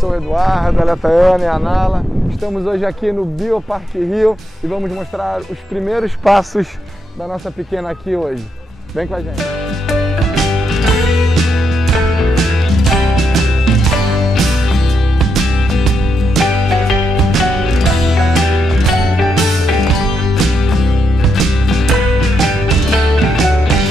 sou o Eduardo, é a Tayana e a Nala. Estamos hoje aqui no Bioparque Rio e vamos mostrar os primeiros passos da nossa pequena aqui hoje. Vem com a gente.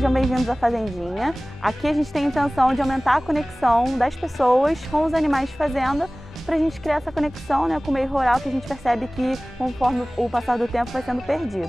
Sejam bem-vindos à Fazendinha. Aqui a gente tem a intenção de aumentar a conexão das pessoas com os animais de fazenda para a gente criar essa conexão né, com o meio rural que a gente percebe que conforme o passar do tempo vai sendo perdido.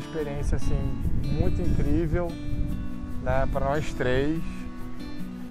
Uma experiência assim muito incrível né, para nós três,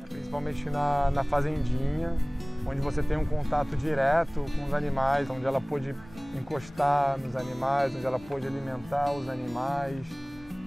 principalmente na, na fazendinha, onde você tem um contato direto com os animais, onde ela pôde encostar nos animais, onde ela pôde alimentar os animais.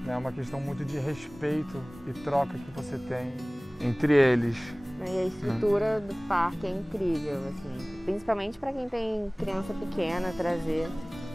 É né, uma questão muito de respeito e troca que você tem entre eles. E a estrutura do parque é incrível, assim, principalmente para quem tem criança pequena, trazer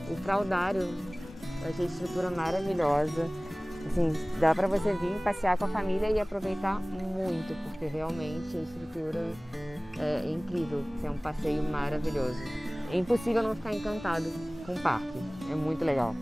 o fraldário eu achei a estrutura maravilhosa. Assim, dá para você vir passear com a família e aproveitar muito, porque realmente a estrutura é incrível. É um passeio maravilhoso. É impossível não ficar encantado com o parque. É muito legal.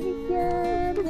Obrigada.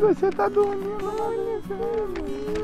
Você tá dormindo, olha,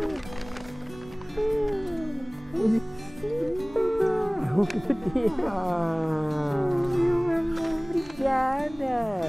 ah, meu amor, obrigada.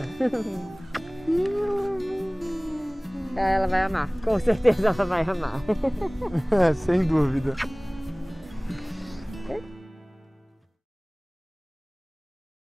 Ela vai amar, com certeza ela vai amar. É, sem dúvida.